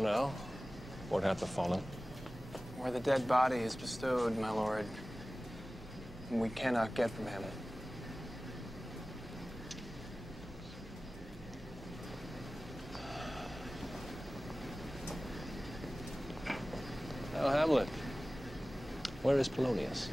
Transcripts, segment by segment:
How now? What hath fallen? Where the dead body is bestowed, my lord, and we cannot get from him. Now, Hamlet, where is Polonius?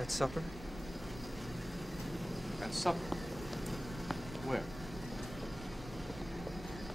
At supper? At supper. Where?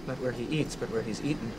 Not where he eats, but where he's eaten.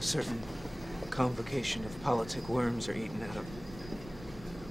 Certain convocation of politic worms are eaten at him.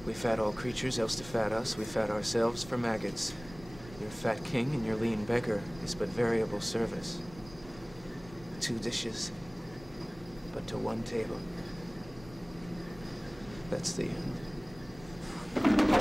We fat all creatures, else to fat us. We fat ourselves for maggots. Your fat king and your lean beggar is but variable service. Two dishes, but to one table. That's the end.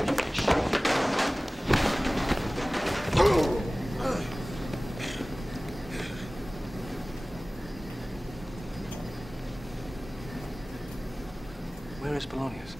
Where is Polonius?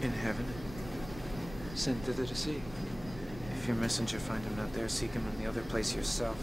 In heaven, sent thither to see. If your messenger find him not there, seek him in the other place yourself.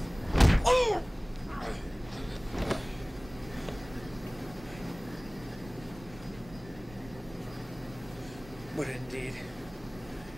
But indeed,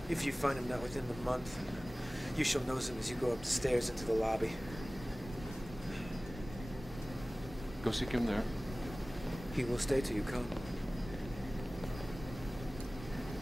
if you find him not within the month, you shall nose him as you go up the stairs into the lobby. Go seek him there. He will stay till you come.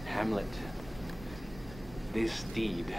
Hamlet, this deed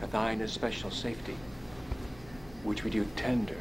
for thine especial safety, which we do tender,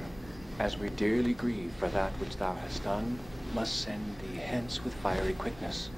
as we dearly grieve for that which thou hast done, must send thee hence with fiery quickness.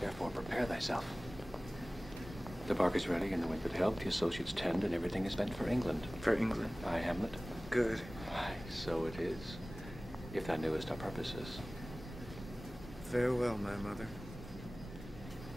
Therefore prepare thyself. The bark is ready and the wind that helped, the associates tend, and everything is bent for England. For England. Aye, Hamlet. Good. Aye, so it is, if thou knewest our purposes. Farewell, my mother.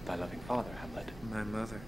Thy loving father, Hamlet. My mother.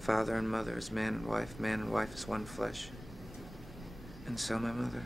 Father and mother is man and wife, man and wife is one flesh. And so, my mother,